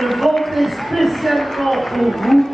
de monter spécialement pour vous,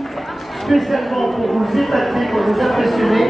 spécialement pour vous épater, pour vous impressionner,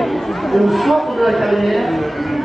au centre de la carrière,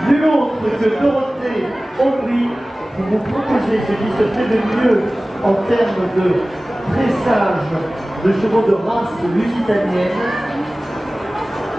nul autre que Dorothée Aubry, pour vous proposer ce qui se fait de mieux en termes de dressage de chevaux de race lusitanienne.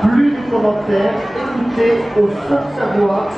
Plus de commentaires, écoutez au son de sa voix,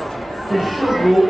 ces chevaux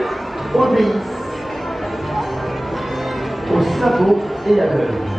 obéissent sabot et à l'œil.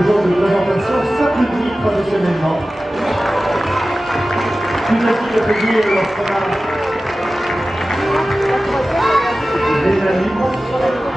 Ce genre de présentation s'applaudit traditionnellement. Plus facile d'applaudir lorsqu'on a les amis.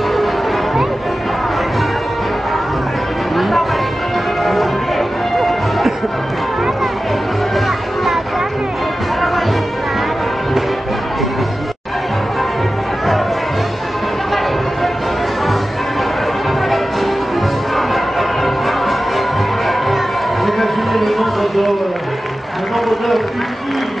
Nombre d'heures utiles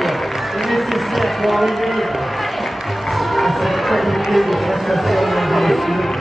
et nécessaires pour arriver à cette qualité de prestation, mesdames et messieurs.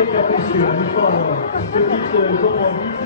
Est capricieux. Faut une petite euh, gourmandise.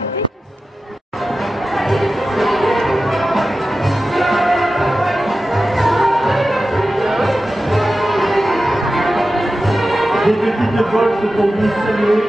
Des petites bolses pour vous saluer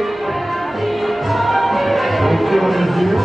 au fur et à mesure.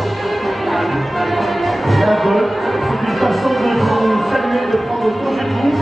La bolte, c'est une façon de vous saluer, de prendre congé de vous.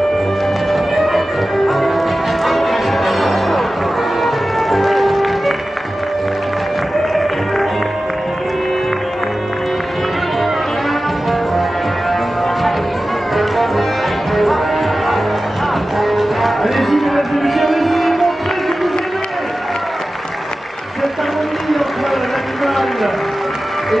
Elle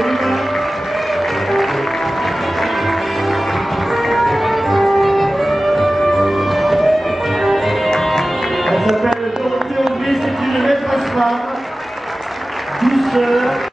s'appelle Dorothée Aubry, c'est une maîtresse femme, douceur.